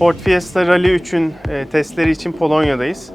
Ford Fiesta Rally 3'ün e, testleri için Polonya'dayız.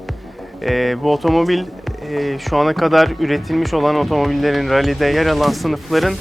E, bu otomobil e, şu ana kadar üretilmiş olan otomobillerin rally'de yer alan sınıfların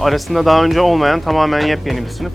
arasında daha önce olmayan tamamen yepyeni bir sınıf.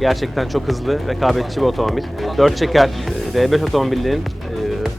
Gerçekten çok hızlı, rekabetçi bir otomobil. 4 çeker e, R5 otomobillerin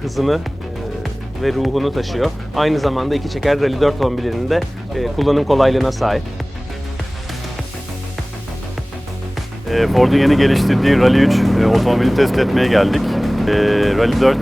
hızını ve ruhunu taşıyor. Aynı zamanda 2 çeker Rally 4 otomobillerinin de kullanım kolaylığına sahip. Ford'un yeni geliştirdiği Rally 3 e, otomobili test etmeye geldik. E, Rally 4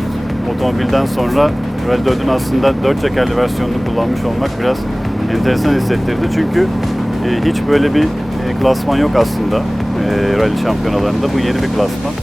otomobilden sonra Rally 4'ün aslında 4 çekerli versiyonunu kullanmış olmak biraz enteresan hissettirdi. Çünkü e, hiç böyle bir e, klasman yok aslında Rally şampiyonalarında. Bu yeni bir klasman.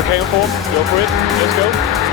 On form. Go for it. Let's go.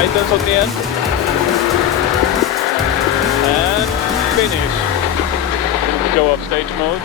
Tightens on the end. And finish. Go off stage mode.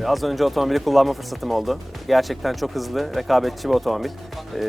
E, Az önce otomobili kullanma fırsatım oldu. Gerçekten çok hızlı, rekabetçi bir otomobil. E,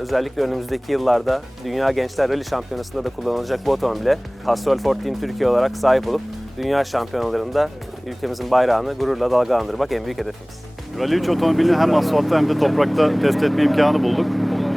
özellikle önümüzdeki yıllarda Dünya Gençler Rally Şampiyonası'nda da kullanılacak bu otomobile Castrol Ford Team Türkiye olarak sahip olup dünya şampiyonalarında ülkemizin bayrağını gururla dalgalandırmak en büyük hedefimiz. Rally 3 otomobilini hem asfaltta hem de toprakta test etme imkanı bulduk.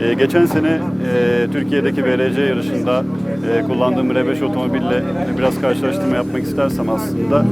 Ee, geçen sene e, Türkiye'deki VRC yarışında e, kullandığım R5 otomobille biraz karşılaştırma yapmak istersem aslında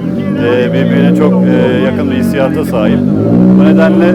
e, birbirine çok e, yakın bir hissiyata sahip. Bu nedenle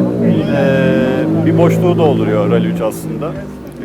e, bir boşluğu dolduruyor Rally 3 aslında.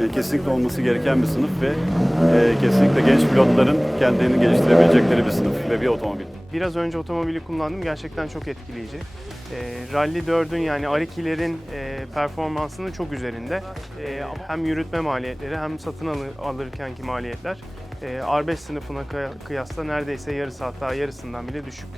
E, kesinlikle olması gereken bir sınıf ve e, kesinlikle genç pilotların kendilerini geliştirebilecekleri bir sınıf ve bir otomobil. Biraz önce otomobili kullandım. Gerçekten çok etkileyici. E, Rally 4'ün yani R2'lerin e, performansının çok üzerinde. E, hem yürütme maliyetleri hem satın alı- alırkenki maliyetler e, R5 sınıfına kıya- kıyasla neredeyse yarısı hatta yarısından bile düşük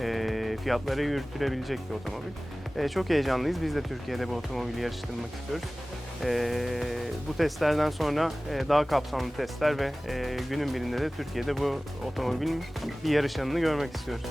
e, fiyatlara yürütülebilecek bir otomobil. E, çok heyecanlıyız. Biz de Türkiye'de bu otomobili yarıştırmak istiyoruz. E, bu testlerden sonra e, daha kapsamlı testler ve e, günün birinde de Türkiye'de bu otomobilin bir yarış anını görmek istiyoruz.